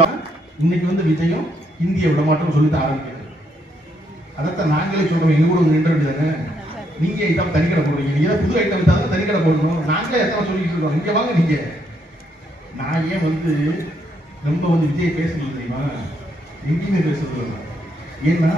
தான் இன்னைக்கு வந்து விஜயம் இந்திய விடமாட்டோம் சொல்லி தான் ஆரம்பிக்கிறது. அதைத்தான் நாங்களே சொல்றோம் எங்க கூட நின்று தானே? நீங்க ஐட்டம் தனிக்கடை போடுறீங்க. நீங்க புது ஐட்டம் தான் தனிக்கடை போடணும். நாங்களே எத்தனை சொல்லிட்டு இருக்கோம். இங்க வாங்க நீங்க. நான் ஏன் வந்து ரொம்ப வந்து விஜய் பேசணும் தெரியுமா? எங்கேயுமே பேசுறது இல்லை. ஏன்னா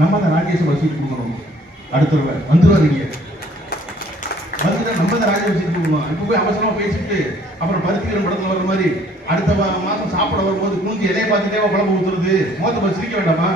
நம்ம தான் ராஜேஷ் வசூல் கொடுக்கணும். அடுத்த தடவை வந்துருவாரு நீங்க ராஜேஸ்வர சீட் கொடுக்கணும் இப்போ போய் அவசரமா பேசிட்டு அப்புறம் பருத்திகரன் படத்துல வர மாதிரி அடுத்த மாசம் சாப்பிட வரும்போது குஞ்சு இலைய பார்த்துட்டே குழம்பு ஊத்துறது மோத்த சிரிக்க வேண்டாமா?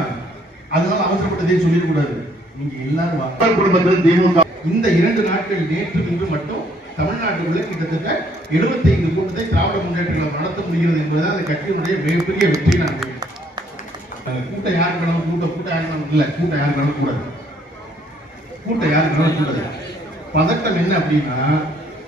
அதனால அவசரப்பட்டதே சொல்லிடக்கூடாது. நீங்க எல்லாரும் வா- குடும்பத்தில் திமுக இந்த இரண்டு நாட்கள் நேற்று இன்று மட்டும் தமிழ்நாட்டுக்குள்ள கிட்டத்தட்ட 75 கூட்டத்தை திராவிட முன்னேற்ற கழகம் நடத்த முடிகிறது என்பதுதான் அந்த கட்சியினுடைய மிகப்பெரிய வெற்றி நான் கூட்டம் யாருக்கு வேணாலும் கூட்டம் கூட்டம் யாருக்கு வேணாலும் இல்ல கூட்டம் யாருக்கு வேணாலும் கூடாது. கூட்டம் யாருக்கு வேணாலும் கூடாது? பதட்டம் என்ன அப்படின்னா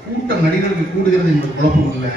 கூட்டம் நடிகர்கள் கூடுகிறது என்பது குழப்பம் இல்லை.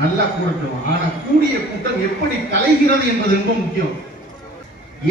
நல்லா கூடட்டும். ஆனா கூடிய கூட்டம் எப்படி கலைகிறது என்பது ரொம்ப முக்கியம்.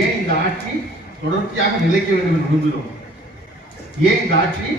ஏன் இந்த ஆட்சி தொடர்ச்சியாக நிலைக்க வேண்டும் என்று விரும்புகிறோம்? ஏன் இந்த ஆட்சி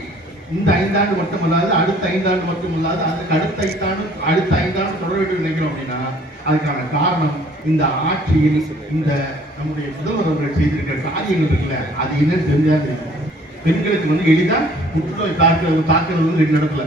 இந்த ஐந்தாண்டு மட்டுமல்லாது அடுத்த ஐந்தாண்டு மட்டுமல்லாது அதுக்கு அடுத்த ஐந்தாண்டு அடுத்த ஐந்தாண்டு தொடர வேண்டும் நினைக்கிறோம் அப்படின்னா அதுக்கான காரணம் இந்த ஆட்சியில் இந்த நம்முடைய முதல்வர் அவர்கள் செய்திருக்கிற காரியங்கள் இருக்குல்ல அது என்னன்னு தெரிஞ்சா தெரியும். பெண்களுக்கு வந்து எளிதாக புற்றுநோய் தாக்குறது தாக்கிறது வந்து ரெண்டு இடத்துல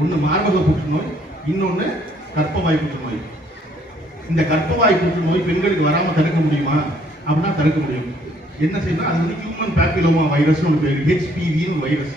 ஒன்று மார்பக புற்றுநோய் இன்னொன்று கர்ப்பவாய் புற்றுநோய். இந்த கர்ப்பவாய் புற்றுநோய் பெண்களுக்கு வராமல் தடுக்க முடியுமா? அப்படின்னா தடுக்க முடியும். என்ன செய்யணும்? அது வந்து ஹியூமன் பேப்பிலோமா வைரஸ் ஒரு பேர் ஹெச்பிவின்னு வைரஸ்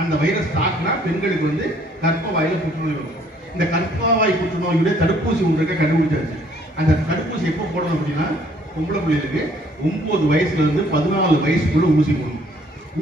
அந்த வைரஸ் தாக்குனா பெண்களுக்கு வந்து கற்பவாயில் புற்றுநோய் வரும். இந்த கர்ப்பவாய் புற்றுநோயுடைய தடுப்பூசி ஒன்று இருக்க கண்டுபிடிச்சாச்சு. அந்த தடுப்பூசி எப்போ போடணும் அப்படின்னா பொம்பளை பிள்ளைகளுக்கு ஒன்பது வயசுல இருந்து பதினாலு வயசுக்குள்ள ஊசி போடணும்.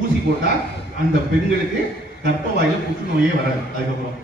ஊசி போட்டால் அந்த பெண்களுக்கு கர்ப்பவாயில புற்றுநோயே வராது. அதுக்கப்புறம்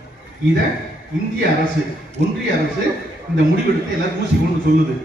இதை இந்திய அரசு ஒன்றிய அரசு இந்த முடிவெடுத்து எல்லாரும் ஊசி கொண்டு சொல்லுது.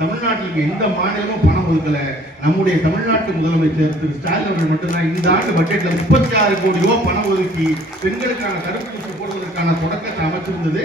தமிழ்நாட்டுக்கு எந்த மாநிலமும் பணம் ஒதுக்கல. நம்முடைய தமிழ்நாட்டு முதலமைச்சர் திரு ஸ்டாலின் அவர்கள் மட்டும்தான் இந்த ஆண்டு பட்ஜெட்ல முப்பத்தி ஆறு கோடி ரூபாய் பணம் ஒதுக்கி பெண்களுக்கான தடுப்பூசி போடுவதற்கான தொடக்கத்தை அமைச்சிருந்தது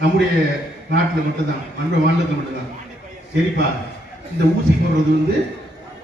நம்முடைய நாட்டில் மட்டும்தான் நம்ம மாநிலத்தில் மட்டும்தான். சரிப்பா இந்த ஊசி போடுறது வந்து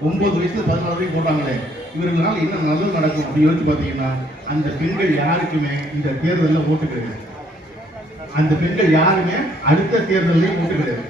ஒன்பது வயசுல பதினாலு வரைக்கும் போட்டாங்களே. இவர்களால் என்ன நல்லது நடக்கும் அப்படின்னு யோசிச்சு பார்த்தீங்கன்னா அந்த பெண்கள் யாருக்குமே இந்த தேர்தலில் ஓட்டு கிடையாது. அந்த பெண்கள் யாருமே அடுத்த தேர்தலையும் ஓட்டு கிடையாது.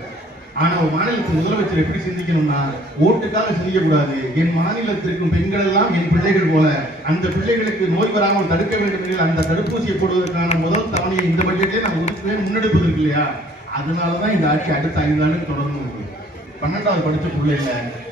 ஆனா ஒரு மாநிலத்தின் முதலமைச்சர் எப்படி சிந்திக்கணும்னா ஓட்டுக்காக சிந்திக்கக்கூடாது. என் மாநிலத்திற்கும் பெண்கள் எல்லாம் என் பிள்ளைகள் போல அந்த பிள்ளைகளுக்கு நோய் வராமல் தடுக்க வேண்டும் என்கிற அந்த தடுப்பூசியை போடுவதற்கான முதல் தவணையை இந்த பட்ஜெட்டே நம்ம ஒதுக்கவே முன்னெடுப்பதற்கு இல்லையா? அதனாலதான் இந்த ஆட்சி அடுத்த ஐந்து ஆண்டு தொடர்ந்து பன்னெண்டாவது படிச்ச பிள்ளைல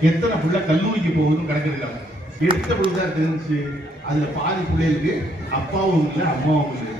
எத்தனை பிள்ளை கல்லூரிக்கு போகுதுன்னு கணக்கெடுக்கலாம் எடுத்த பிள்ளைதான் தெரிஞ்சு அதுல பாதி பிள்ளைகளுக்கு அப்பாவும் இல்லை அம்மாவும் இல்லை.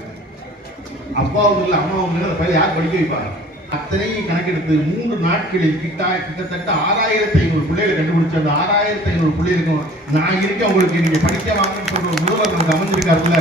அப்பாவும் இல்லை அம்மாவும் இல்லை அந்த பையன் யார் படிக்க வைப்பாங்க? அத்தனையும் கணக்கெடுத்து மூன்று நாட்களில் கிட்ட கிட்டத்தட்ட ஆறாயிரத்தி ஐநூறு பிள்ளைகளை கண்டுபிடிச்சு அந்த ஆறாயிரத்தி ஐநூறு பிள்ளைகளுக்கும் நான் இருக்க உங்களுக்கு நீங்க படிக்க வாங்கன்னு சொல்ற ஒரு முதல்வர் நமக்கு அமைஞ்சிருக்காருல்ல.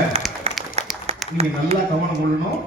நீங்க நல்லா கவனம் கொள்ளணும்.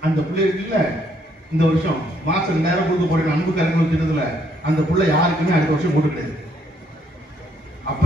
அந்த பிள்ளைகளுக்கு இல்லை இந்த வருஷம் மாசம் ரெண்டாயிரம் கொடுத்து போடுற அன்பு கரங்கள் திட்டத்துல அந்த பிள்ளை யாருக்குமே அடுத்த வருஷம் போட்டு கிடையாது. அப்ப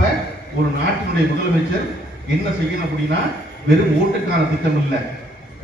ஒரு நாட்டினுடைய முதலமைச்சர் என்ன செய்யணும் அப்படின்னா வெறும் ஓட்டுக்கான திட்டம் இல்லை.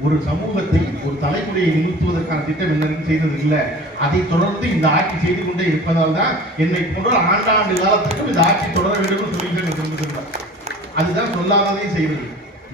ஒரு சமூகத்தை ஒரு தலைமுறையை நிறுத்துவதற்கான திட்டம் என்னன்னு செய்தது இல்லை. அதை தொடர்ந்து இந்த ஆட்சி செய்து கொண்டே இருப்பதால் தான் என்னை போன்ற ஆண்டாண்டு காலத்துக்கும் இந்த ஆட்சி தொடர வேண்டும் சொல்லிட்டு சொல்லுகிறார் அதுதான் சொல்லாததையும் செய்வது.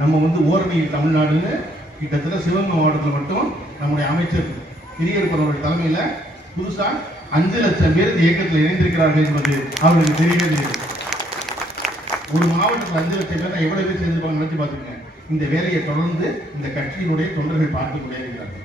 நம்ம வந்து ஓரணியில் தமிழ்நாடுன்னு கிட்டத்தட்ட சிவகங்கை மாவட்டத்தில் மட்டும் நம்முடைய அமைச்சர் பெரியப்பன் தலைமையில் புதுசாக அஞ்சு லட்சம் பேர் இந்த இயக்கத்தில் இணைந்திருக்கிறார்கள் என்பது அவர்களுக்கு தெரியவே தெரியும் ஒரு மாவட்டத்தில் அஞ்சு லட்சம் பேர் எவ்வளவு பேர் சேர்ந்திருப்பாங்க நினைச்சு பார்த்துக்கங்க. இந்த வேலையை தொடர்ந்து இந்த கட்சியினுடைய தொண்டர்கள் பார்த்து கொண்டே இருக்கிறார்கள்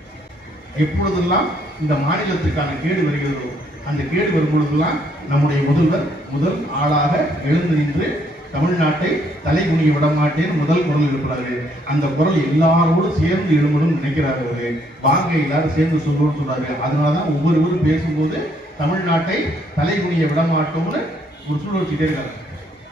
எப்பொழுதெல்லாம் இந்த மாநிலத்துக்கான கேடு வருகிறதோ அந்த கேடு வரும்பொழுதெல்லாம் நம்முடைய முதல்வர் முதல் ஆளாக எழுந்து நின்று தமிழ்நாட்டை தலைகுனிய விட மாட்டேன் முதல் குரல் எழுப்புறாரு. அந்த குரல் எல்லாரோடும் சேர்ந்து எழுமணும் நினைக்கிறாரு அவரு. வாங்க எல்லாரும் சேர்ந்து சொல்லணும்னு சொல்றாரு. அதனாலதான் ஒவ்வொருவரும் பேசும்போது தமிழ்நாட்டை தலைகுனிய விட மாட்டோம்னு ஒரு சூழல் வச்சுட்டே இருக்காரு.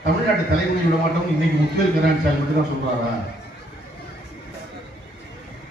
தமிழ்நாட்டு தலைமுறை விட மாட்டோம் இன்னைக்கு முத்துவேல் கருணாநிதி மட்டும் தான் சொல்றாரா?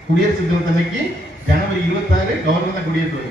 குடியரசு தினத்தன்னைக்கு ஜனவரி இருபத்தாறு கவர்னர் தான் குடியேற்றுவாரு.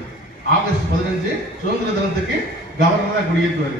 ஆகஸ்ட் பதினஞ்சு சுதந்திர தினத்துக்கு கவர்னர் தான் குடியேற்றுவார்.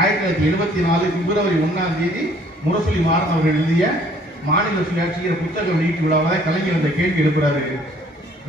ஆயிரத்தி தொள்ளாயிரத்தி எழுபத்தி நாலு பிப்ரவரி ஒன்னாம் தேதி முரசொலி மாறன் அவர்கள் எழுதிய மாநில சுயாட்சிங்கிற புத்தக வெளியீட்டு விழாவில் கலைஞர் அந்த கேள்வி எழுப்புறாரு.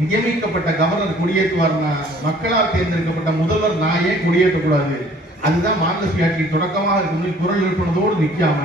நியமிக்கப்பட்ட கவர்னர் குடியேற்றுவார்னா மக்களால் தேர்ந்தெடுக்கப்பட்ட முதல்வர் நாயே குடியேற்றக்கூடாது. அதுதான் மாநில சுயாட்சியின் தொடக்கமாக இருக்கும்போது குரல் எழுப்பினதோடு நிற்காம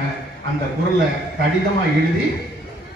அந்த குரலை கடிதமாக எழுதி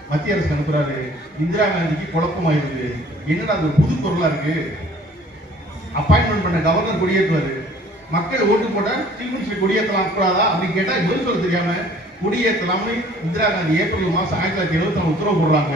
மத்திய அரசு அனுப்புறாரு. இந்திரா காந்திக்கு குழப்பமாயிருக்கு. என்னடா அது ஒரு புது குரலா இருக்கு? அப்பாயின்மெண்ட் பண்ண கவர்னர் கொடியேற்றுவாரு மக்கள் ஓட்டு போட்டா தீர்மிச்சு கொடியேற்றலாம் கூடாதா அப்படின்னு கேட்டா பதில் சொல்ல தெரியாம கொடியேற்றலாம்னு இந்திரா காந்தி ஏப்ரல் மாசம் ஆயிரத்தி தொள்ளாயிரத்தி எழுபத்தி நாலு உத்தரவு போடுறாங்க.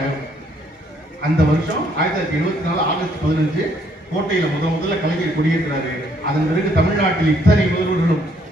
அந்த வருஷம் ஆயிரத்தி தொள்ளாயிரத்தி எழுபத்தி நாலு ஆகஸ்ட் பதினஞ்சு கோட்டையில முதல் முதல்ல கலைஞர் கொடியேற்றுறாரு அதன் பிறகு தமிழ்நாட்டில் இத்தனை முதல்வர்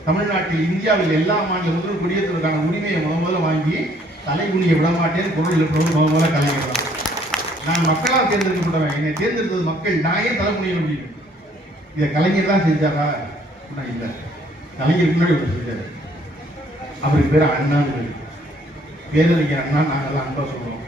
தமிழ்நாட்டில் இந்தியாவில் எல்லா மாநில முதல்வர் கொடியேற்றுவதற்கான உரிமையை முத முதல்ல வாங்கி தலைகுனியை விட மாட்டேன் குரல் எழுப்புறவர் முத முதல்ல கலைஞர் நான் மக்களால் தேர்ந்தெடுக்கப்பட்டவன். என்னை தேர்ந்தெடுத்தது மக்கள். நான் ஏன் தலைமுடிய முடியும்? இதை கலைஞர் தான் செஞ்சாரா? நான் இல்லை. கலைஞர் முன்னாடி ஒன்று செஞ்சார். அவருக்கு பேர் அண்ணான்னு பேரு. பேரறிஞர் அண்ணா நாங்கள்லாம் அன்பா சொல்கிறோம்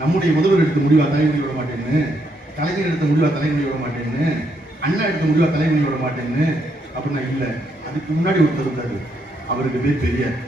நம்முடைய முதல்வர் எடுத்த முடிவாக தலைமுடி விட மாட்டேன்னு? கலைஞர் எடுத்த முடிவாக தலைமுடி விட மாட்டேன்னு? அண்ணா எடுத்த முடிவாக தலைமுடி விட மாட்டேன்னு? அப்படின்னா இல்லை. அதுக்கு முன்னாடி ஒருத்தர் இருந்தாரு. அவருக்கு பேர் பெரியார்.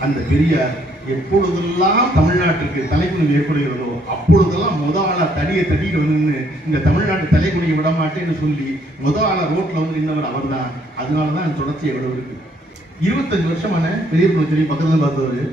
அந்த பெரியார் எப்பொழுதெல்லாம் தமிழ்நாட்டுக்கு தலைக்குனிவு ஏற்படுகிறதோ அப்பொழுதெல்லாம் முத ஆளா தடியை தட்டிட்டு வந்து இந்த தமிழ்நாட்டு தலைக்குனியை விட மாட்டேன்னு சொல்லி முத ஆளா ரோட்ல வந்து நின்றவர் அவர் தான் அதனாலதான் அந்த தொடர்ச்சி எவ்வளவு இருக்கு. இருபத்தஞ்சு வருஷமான பெரிய பொண்ணு பக்கத்துல பார்த்தவர்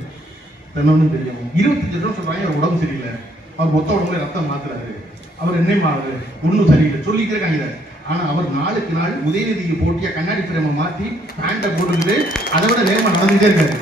தன்னொன்னு தெரியும். இருபத்தஞ்சு வருஷம் சொல்றாங்க அவர் உடம்பு சரியில்லை. அவர் மொத்த உடம்புல ரத்தம் மாத்துறாரு. அவர் என்ன ஆகுது ஒன்றும் சரியில்லை. சொல்லிக்கிட்டே இருக்காங்க ஆனா அவர் நாளுக்கு நாள் உதயநிதிக்கு போட்டியா கண்ணாடி பிரேம மாத்தி பேண்டை போட்டுக்கிட்டு அதை விட வேகமா நடந்துட்டே இருக்காரு.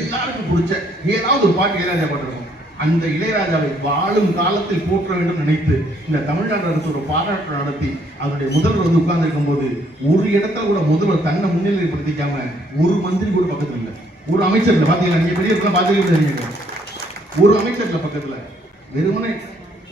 எல்லாருக்கும் பிடிச்ச ஏதாவது ஒரு பாட்டு இளையராஜா பாட்டிருக்கும் அந்த இளையராஜாவை வாழும் காலத்தில் போற்ற வேண்டும் நினைத்து இந்த தமிழ்நாடு அரசு ஒரு பாராட்டு நடத்தி அதனுடைய முதல்வர் வந்து உட்கார்ந்து இருக்கும்போது ஒரு இடத்துல கூட முதல்வர் தன்னை முன்னிலைப்படுத்திக்காம ஒரு மந்திரி கூட பக்கத்துல இல்லை. ஒரு அமைச்சர் இல்லை. பாத்தீங்களா? நீங்க பெரிய இடத்துல பாத்துக்கிட்டு ஒரு அமைச்சர் இல்லை பக்கத்துல. வெறுமனே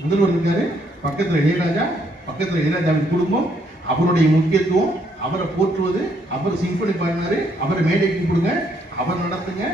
முதல்வர் இருக்காரு பக்கத்துல இளையராஜா பக்கத்தில் இளையராஜாவின் குடும்பம் அவருடைய முக்கியத்துவம் அவரை போற்றுவது அவர் சிம்பனி பாடினாரு அவரை மேடைக்கு கொடுங்க அவர் நடத்துங்க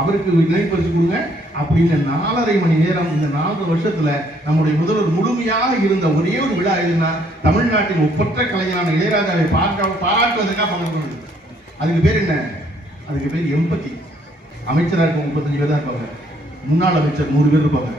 அவருக்கு நினைப்பரிசு கொடுங்க. அப்படின்னு நாலரை மணி நேரம் இந்த நாலு வருஷத்துல நம்முடைய முதல்வர் முழுமையாக இருந்த ஒரே ஒரு விழா எதுனா தமிழ்நாட்டின் ஒப்பற்ற கலைஞரான இளையராஜாவை பார்க்க பாராட்டுவதற்காக பங்கேற்கணும் அதுக்கு பேர் என்ன? அதுக்கு பேர் எம்பத்தி. அமைச்சராக இருக்க முப்பத்தஞ்சு பேர் தான் இருப்பாங்க. முன்னாள் அமைச்சர் நூறு பேர் இருப்பாங்க.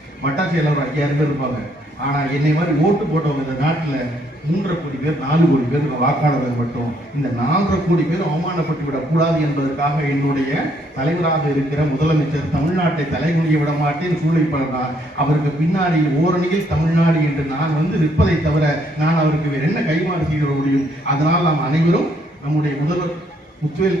வட்டாட்சி ஐயாயிரம் பேர் இருப்பாங்க. ஆனால் என்னை மாதிரி ஓட்டு போட்டவங்க இந்த நாட்டில் மூன்றரை கோடி பேர் நாலு கோடி பேர் வாக்காளர்கள் மட்டும். இந்த நான்கரை கோடி பேர் அவமானப்பட்டு விடக்கூடாது என்பதற்காக என்னுடைய தலைவராக இருக்கிற முதலமைச்சர் தமிழ்நாட்டை தலைகுனிய விட மாட்டேன் சூளைப்படுறார் அவருக்கு பின்னாடி ஓரணியில் தமிழ்நாடு என்று நான் வந்து நிற்பதை தவிர நான் அவருக்கு வேறு என்ன கைமாறு செய்கிற முடியும்? அதனால் நாம் அனைவரும் நம்முடைய முதல்வர் முத்துவேல்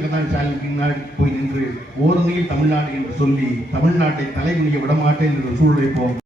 கண்ணாடி ஸ்டாலின் பின்னாடி போய் நின்று ஓரணியில் தமிழ்நாடு என்று சொல்லி தமிழ்நாட்டை தலைகுனிய விடமாட்டேன் என்று சூழலைப்போம்